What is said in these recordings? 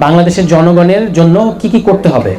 বাংলাদেশের জনগণের জন্য কি কি করতে হবে?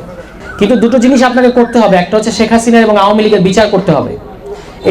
কিন্তু দুটো জিনিস আপনাকে করতে হবে। একটা হচ্ছে শেখ হাসিনা এবং আওয়ামী লীগের বিচার করতে হবে।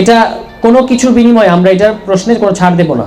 এটা কোনো কিছুর বিনিময়ে আমরা এটার প্রশ্নের কোনো ছাড় দেব না।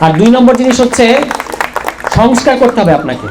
আর দুই নম্বর জিনিস হচ্ছে, সংস্কার করতে হবে আপনাকে।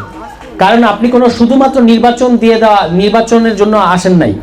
কারণ আপনি কোনো শুধুমাত্র নির্বাচন দিয়ে দেওয়া, নির্বাচনের জন্য আসেন নাই।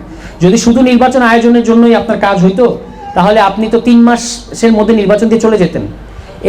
যদি শুধু নির্বাচন আয়োজনের জন্যই আপনার কাজ হইতো, তাহলে আপনি তো তিন মাসের মধ্যে নির্বাচন দিয়ে চলে যেতেন।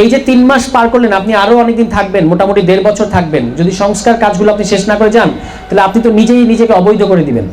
এই যে তিন মাস পার করলেন আপনি আরও অনেকদিন থাকবেন মোটামুটি দেড় বছর থাকবেন। যদি সংস্কার কাজগুলো আপনি শেষ না করে যান তাহলে আপনি তো নিজেই নিজেকে অবৈধ করে দিবেন।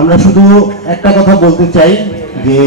আমরা শুধু একটা কথা বলতে চাই যে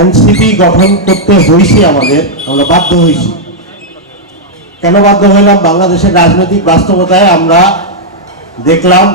এনসিপি গঠন করতে হয়েছে আমাদের আমরা বাধ্য হয়েছি কেন বাধ্য হইলাম বাংলাদেশের রাজনৈতিক বাস্তবতায় আমরা দেখলাম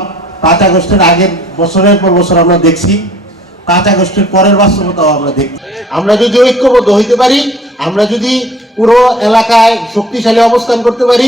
পাঁচ আগস্টের আগের বছরের পর বছর আমরা দেখছি পাঁচ আগস্টের পরের বাস্তবতাও আমরা দেখছি। আমরা যদি ঐক্যবদ্ধ হইতে পারি আমরা যদি পুরো এলাকায় শক্তিশালী অবস্থান করতে পারি,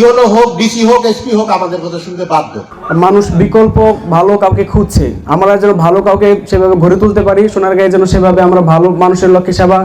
ইওনো হোক, ডিসি হোক, এসপি হোক, আমাদের কথা শুনতে বাধ্য। মানুষ বিকল্প ভালো কাউকে খুঁজছে। আমরা যেন ভালো কাউকে সেভাবে গড়ে তুলতে পারি সোনারগাঁয়ে যেন সেভাবে আমরা ভালো মানুষের লক্ষ্যে সেবা,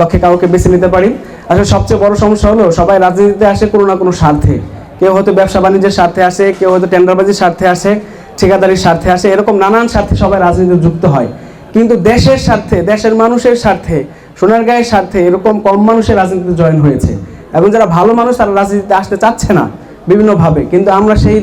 লক্ষ্যে কাউকে বেছে নিতে পারি। আসলে সবচেয়ে বড় সমস্যা হলো, সবাই রাজনীতিতে আসে কোনো না কোনো স্বার্থে। কেউ হয়তো ব্যবসা বাণিজ্যের স্বার্থে আসে, কেউ হয়তো টেন্ডারবাজির স্বার্থে আসে, ঠিকাদারির স্বার্থে আসে, এরকম নানান স্বার্থে সবাই রাজনীতিতে যুক্ত হয়। কিন্তু দেশের স্বার্থে, দেশের মানুষের স্বার্থে সোনারগাঁয়ের স্বার্থে এরকম কম মানুষের রাজনীতিতে জয়েন হয়েছে এবং যারা ভালো মানুষ তারা রাজনীতিতে আসতে চাচ্ছে না বিভিন্নভাবে কিন্তু আমরা সেই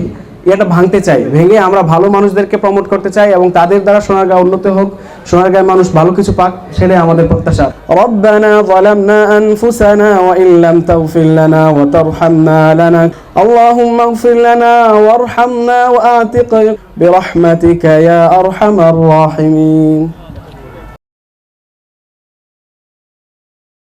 ইয়েটা ভাঙতে চাই ভেঙে আমরা ভালো মানুষদেরকে প্রমোট করতে চাই এবং তাদের দ্বারা সোনারগাঁও উন্নত হোক সোনারগাঁয়ের মানুষ ভালো কিছু পাক সেটাই আমাদের প্রত্যাশা ربنا ظلمنا أنفسنا وإن لم تغفر لنا وترحمنا لنا اللهم اغفر لنا وارحمنا وآتق برحمتك يا أرحم الراحمين